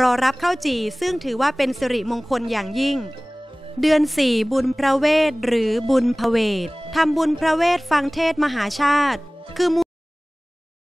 รอรับข้าวจี่ซึ่งถือว่าเป็นสิริมงคลอย่างยิ่ง เดือนสี่บุญพระเวทหรือบุญพระเวททำบุญพระเวทฟังเทศมหาชาติ คือ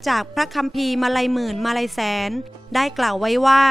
จากพระคัมภีร์มาลัยหมื่นมาลัยแสน ได้กล่าวไว้ว่า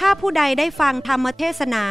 ถ้าผู้ใดได้ฟังธรรมเทศนา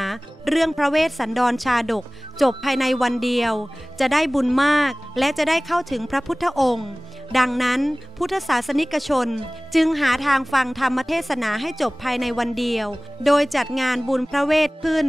เรื่องพระเวทสันดรชาดก จบภายในวันเดียว จะได้บุญมากและจะได้เข้าถึงพระพุทธองค์ ดังนั้นพุทธศาสนิกชนจึงหาทางฟังธรรมเทศนาให้จบภายในวันเดียว โดยจัดงานบุญพระเวทขึ้น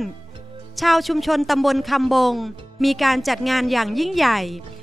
ชาวชุมชนตำบลคำบง มีการจัดงานอย่างยิ่งใหญ่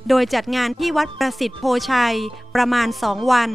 โดยจัดงานที่วัดประสิทธิ์โพชัย ประมาณสองวัน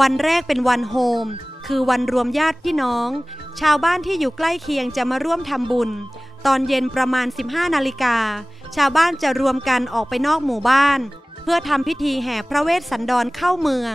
วันแรกเป็นวันโฮม คือวันรวมญาติพี่น้อง ชาวบ้านที่อยู่ใกล้เคียงจะมาร่วมทำบุญ ตอนเย็นประมาณ 15 นาฬิกา ชาวบ้านจะรวมกันออกไปนอกหมู่บ้าน เพื่อทำพิธีแห่พระเวสสันดรเข้าเมือง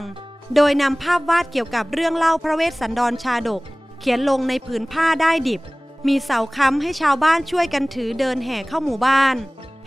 โดยนำภาพวาดเกี่ยวกับเรื่องเล่าพระเวสสันดรชาดก เขียนลงในผืนผ้าได้ดิบ มีเสาค้ำให้ชาวบ้านช่วยกันถือเดินแห่เข้าหมู่บ้าน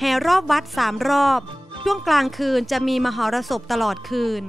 แห่รอบวัดสามรอบ ช่วงกลางคืนจะมีมหรสพตลอดคืน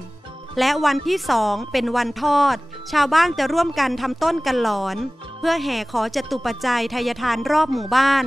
และวันที่สองเป็นวันทอด ชาวบ้านจะร่วมกันทำต้นกันหลอน เพื่อแห่ขอจตุปัจจัยทายทานรอบหมู่บ้าน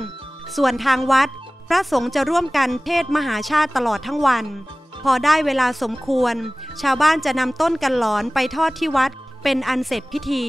ส่วนทางวัด พระสงฆ์จะร่วมกันเทศมหาชาติตลอดทั้งวัน พอได้เวลาสมควร ชาวบ้านจะนำต้นกันหลอนไปทอดที่วัด เป็นอันเสร็จพิธี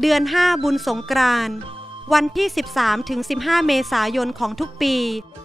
เดือน 5 บุญสงกรานวันที่ 13ถึง15 เมษายนของทุกปี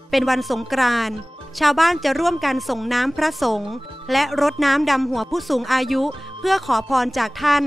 เป็นวันสงกรานต์ ชาวบ้านจะร่วมกันส่งน้ำพระสงฆ์และรดน้ำดำหัวผู้สูงอายุเพื่อขอพรจากท่าน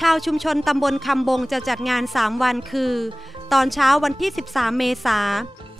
ชาวชุมชนตำบลคำบงจะจัดงาน 3 วันคือ ตอนเช้าวันที่ 13 เมษา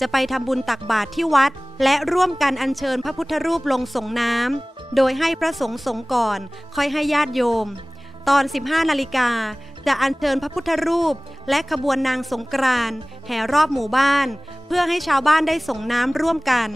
จะไปทำบุญตักบาตรที่วัด และร่วมกันอัญเชิญพระพุทธรูปลงส่งน้ำโดยให้พระสงฆ์สงก่อน ค่อยให้ญาติโยม ตอน 15 นาฬิกาจะอัญเชิญพระพุทธรูป และขบวนนางสงกรานแห่รอบหมู่บ้าน เพื่อให้ชาวบ้านได้ส่งน้ำร่วมกัน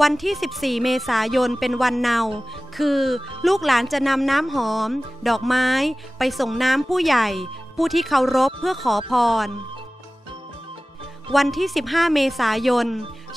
วันที่ 14 เมษายนเป็นวันเนา คือลูกหลานจะนำน้ำหอม ดอกไม้ ไปส่งน้ำผู้ใหญ่ ผู้ที่เคารพเพื่อขอพร วันที่ 15 เมษายน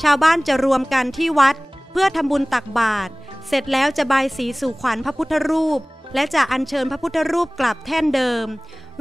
ชาวบ้านจะรวมกันที่วัด เพื่อทำบุญตักบาตร เสร็จแล้วจะบายสีสู่ขวัญพระพุทธรูป และจะอัญเชิญพระพุทธรูปกลับแท่นเดิม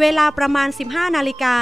เวลาประมาณ 15 นาฬิกา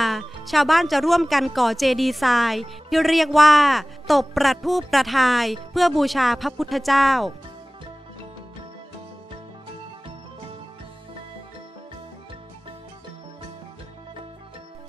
ชาวบ้านจะร่วมกันก่อเจดีย์ทรายที่เรียกว่า ตบประทูปประทาย เพื่อบูชาพระพุทธเจ้า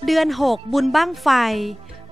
เดือน 6 บุญบั้งไฟ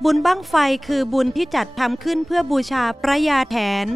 บุญบั้งไฟคือบุญที่จัดทำขึ้นเพื่อบูชาพระยาแถน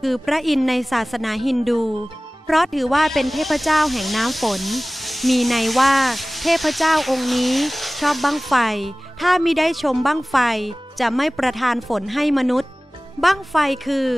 คือพระอินทร์ในศาสนาฮินดู เพราะถือว่าเป็นเทพเจ้าแห่งน้ำฝน มีในว่าเทพเจ้าองค์นี้ชอบบั้งไฟ ถ้ามิได้ชมบั้งไฟจะไม่ประทานฝนให้มนุษย์ บั้งไฟคือ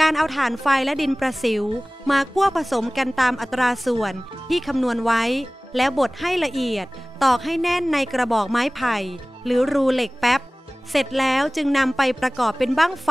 การเอาถ่านไฟและดินประสิว มาคั่วผสมกันตามอัตราส่วนที่คำนวณไว้ แล้วบดให้ละเอียด ตอกให้แน่นในกระบอกไม้ไผ่ หรือรูเหล็กแป๊บ เสร็จแล้วจึงนำไปประกอบเป็นบั้งไฟ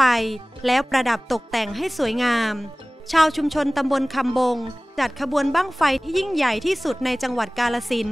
แล้วประดับตกแต่งให้สวยงาม ชาวชุมชนตำบลคำบง จัดขบวนบั้งไฟที่ยิ่งใหญ่ที่สุดในจังหวัดกาลสิน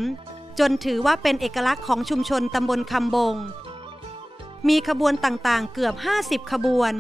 จนถือว่าเป็นเอกลักษณ์ของชุมชนตำบลคำบง มีขบวนต่างๆ เกือบ 50 ขบวน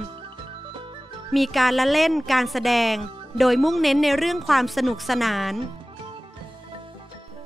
มีการละเล่นการแสดง โดยมุ่งเน้นในเรื่องความสนุกสนาน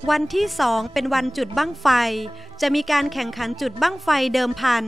วันที่สองเป็นวันจุดบั้งไฟ จะมีการแข่งขันจุดบั้งไฟเดิมพัน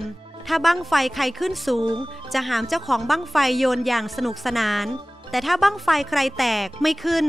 ถ้าบั้งไฟใครขึ้นสูง จะหามเจ้าของบั้งไฟโยนอย่างสนุกสนาน แต่ถ้าบั้งไฟใครแตกไม่ขึ้น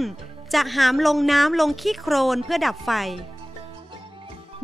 จะหามลงน้ำลงขี้โครนเพื่อดับไฟ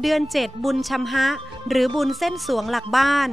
เดือน7บุญชำฮะ หรือบุญเส้นสวงหลักบ้าน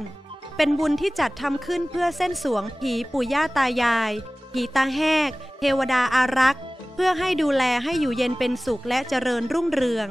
เป็นบุญที่จัดทำขึ้นเพื่อเส้นสวงผีปู่ย่าตายาย ผีตาแหก เทวดาอารักษ์ เพื่อให้ดูแลให้อยู่เย็นเป็นสุขและเจริญรุ่งเรือง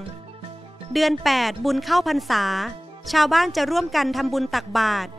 เดือน 8 บุญเข้าพรรษา ชาวบ้านจะร่วมกันทำบุญตักบาตร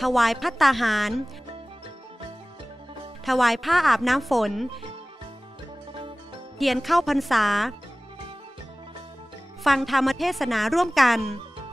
ถวายพัตตาหาร ถวายผ้าอาบน้ำฝน เทียนเข้าพรรษา ฟังธรรมเทศนาร่วมกัน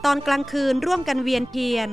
ตอนกลางคืนร่วมกันเวียนเทียน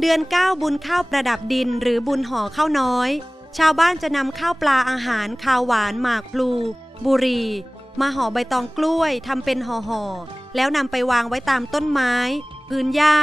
เดือน 9 บุญข้าวประดับดินหรือบุญห่อข้าวน้อย ชาวบ้านจะนำข้าวปลาอาหารข้าวหวานหมากพลู บุรีมาห่อใบตองกล้วยทำเป็นห่อห่อๆแล้วนำไปวางไว้ตามต้นไม้ พื้นหญ้า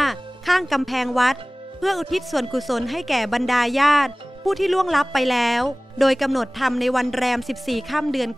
ข้างกำแพงวัด เพื่ออุทิศส่วนกุศลให้แก่บรรดาญาติ ผู้ที่ล่วงลับไปแล้ว โดยกำหนดทำในวันแรม 14ค่ำเดือน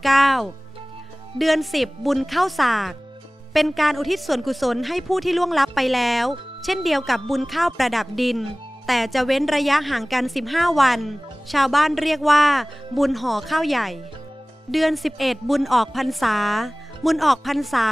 9 เดือน 10 บุญเข้าสาก เป็นการอุทิศส่วนกุศลให้ผู้ที่ล่วงลับไปแล้ว เช่นเดียวกับบุญข้าวประดับดิน แต่จะเว้นระยะห่างกัน 15 วัน ชาวบ้านเรียกว่า บุญห่อข้าวใหญ่ เดือน 11 บุญออกพรรษา บุญออกพรรษา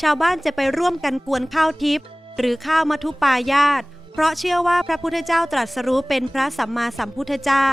ชาวบ้านจะไปร่วมกันกวนข้าวทิพย์หรือข้าวมัทุปายาต เพราะเชื่อว่าพระพุทธเจ้าตรัสรู้เป็นพระสัมมาสัมพุทธเจ้า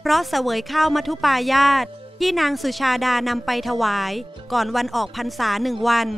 เพราะเสวยข้าวมัทุปายาตที่นางสุชาดานำไปถวาย ก่อนวันออกพรรษาหนึ่งวัน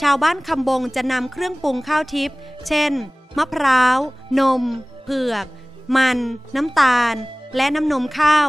ชาวบ้านคำบงจะนำเครื่องปรุงข้าวทิพย์เช่น มะพร้าว นม เผือก มัน น้ำตาล และน้ำนมข้าว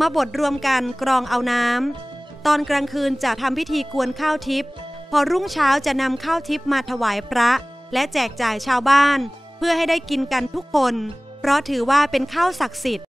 มาบดรวมกันกรองเอาน้ำ ตอนกลางคืนจะทำพิธีกวนข้าวทิพย์พอรุ่งเช้าจะนำข้าวทิพย์มาถวายพระ และแจกจ่ายชาวบ้าน เพื่อให้ได้กินกันทุกคน เพราะถือว่าเป็นข้าวศักดิ์สิทธิ์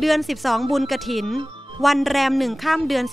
เดือน 12 บุญกระถิน วันแรมหนึ่งข้ามเดือน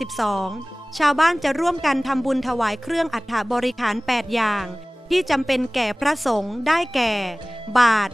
12 ชาวบ้านจะร่วมกันทำบุญถวายเครื่องอัฐบริขาร 8 อย่าง ที่จำเป็นแก่พระสงฆ์ได้แก่ บาท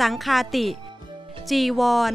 สังคาติ จีวร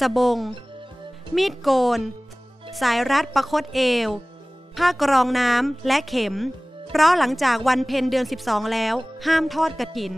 สบง มีดโกน สายรัดประคตเอว ผ้ากรองน้ำและเข็ม เพราะหลังจากวันเพ็ญเดือน 12 แล้ว ห้ามทอดกระถิน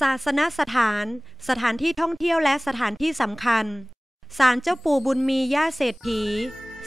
ศาสนสถาน สถานที่ท่องเที่ยวและสถานที่สำคัญ ศาลเจ้าปู่บุญมีย่าเศรษฐี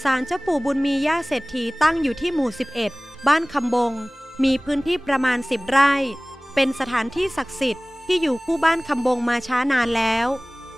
ศาลเจ้าปู่บุญมีย่าเศรษฐีตั้งอยู่ที่หมู่ 11 บ้านคำบง มีพื้นที่ประมาณ 10 ไร่ เป็นสถานที่ศักดิ์สิทธิ์ที่อยู่คู่บ้านคำบงมาช้านานแล้ว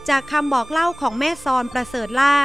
จากคำบอกเล่าของแม่ซอนประเสริฐล่า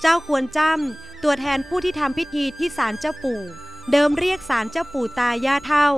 เจ้าควรจ้ำตัวแทนผู้ที่ทำพิธีที่ศาลเจ้าปู่ เดิมเรียกศาลเจ้าปู่ตาย่าเท่า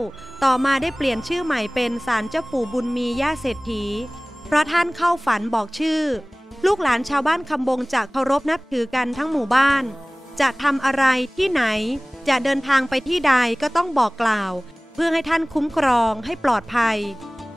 ต่อมาได้เปลี่ยนชื่อใหม่เป็นศาลเจ้าปู่บุญมีย่าเศรษฐี เพราะท่านเข้าฝันบอกชื่อ ลูกหลานชาวบ้านคำบงจะเคารพนับถือกันทั้งหมู่บ้าน จะทำอะไรที่ไหน จะเดินทางไปที่ใดก็ต้องบอกกล่าว เพื่อให้ท่านคุ้มครองให้ปลอดภัย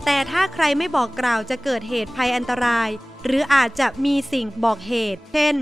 แต่ถ้าใครไม่บอกกล่าวจะเกิดเหตุภัยอันตราย หรืออาจจะมีสิ่งบอกเหตุ เช่น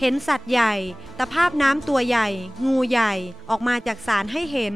เห็นสัตว์ใหญ่ ตะภาพน้ำตัวใหญ่ งูใหญ่ ออกมาจากสารให้เห็น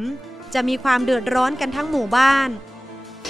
จะมีความเดือดร้อนกันทั้งหมู่บ้าน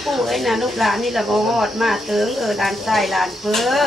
ปู่ไอ้น่ะลูกหลานนี่ละบ่ฮอดมาเติงเออลานใต้ลานเพ้อ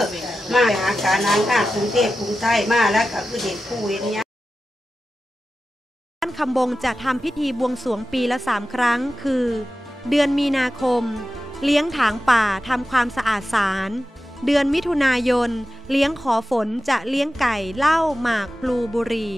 มาหาการนางงานกรุงเทพกรุงไทยมาแล้วก็คือเด็กปู่เห็นเนี่ยบ้านคำบงจะทำพิธีบวงสรวงปีละสามครั้ง คือ เดือนมีนาคม เลี้ยงถางป่าทำความสะอาดศาล เดือนมิถุนายน เลี้ยงขอฝนจะเลี้ยงไก่เหล้าหมากพลูบุรี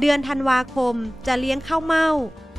เดือนธันวาคมจะเลี้ยงข้าวเม่า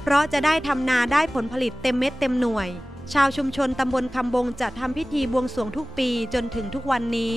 เพราะจะได้ทำนาได้ผลผลิตเต็มเม็ดเต็มหน่วย ชาวชุมชนตำบลคำบงจะทำพิธีบวงสรวงทุกปีจนถึงทุกวันนี้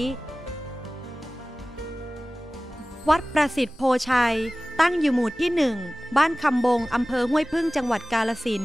วัดประสิทธิ์โพชัย ตั้งอยู่หมู่ที่หนึ่งบ้านคำบงอำเภอห้วยพึ่งจังหวัดกาลสิน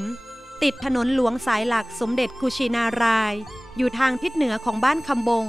ติดถนนหลวงสายหลักสมเด็จกุชินาราย อยู่ทางทิศเหนือของบ้านคำบง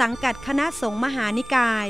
สังกัดคณะสงฆ์มหานิกาย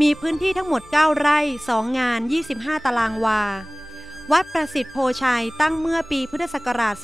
มีพื้นที่ทั้งหมด 9 ไร่ 2 งาน 25 ตารางวา วัดประสิทธิ์โพชัยตั้งเมื่อปีพุทธศักราช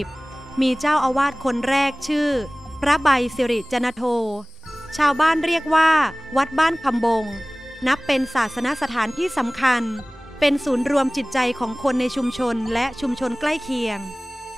2460 มีเจ้าอาวาสคนแรกชื่อ พระใบสิริจนโท ชาวบ้านเรียกว่า วัดบ้านคำบง นับเป็นศาสนสถานที่สำคัญ เป็นศูนย์รวมจิตใจของคนในชุมชนและชุมชนใกล้เคียง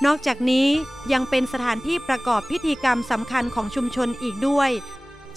นอกจากนี้ยังเป็นสถานที่ประกอบพิธีกรรมสำคัญของชุมชนอีกด้วย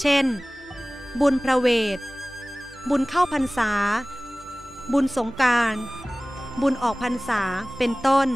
เช่น บุญพระเวท บุญเข้าพรรษา บุญสงการ บุญออกพรรษา เป็นต้น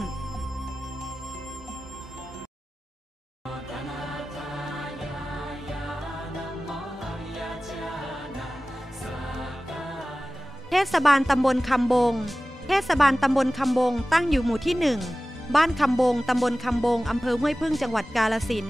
เทศบาลตำบลคำบง เทศบาลตำบลคำบงตั้งอยู่หมู่ที่หนึ่ง บ้านคำบงตำบลคำบงอำเภอห้วยพึ่งจังหวัดกาลสิน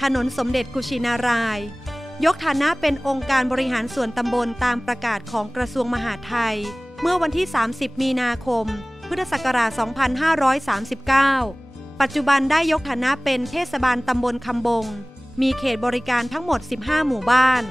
ถนนสมเด็จกุชินาราย ยกฐานะเป็นองค์การบริหารส่วนตำบลตามประกาศของกระทรวงมหาดไทย เมื่อวันที่ 30 มีนาคม พุทธศักราช 2539 ปัจจุบันได้ยกฐานะเป็นเทศบาลตำบลคำบง มีเขตบริการทั้งหมด 15 หมู่บ้าน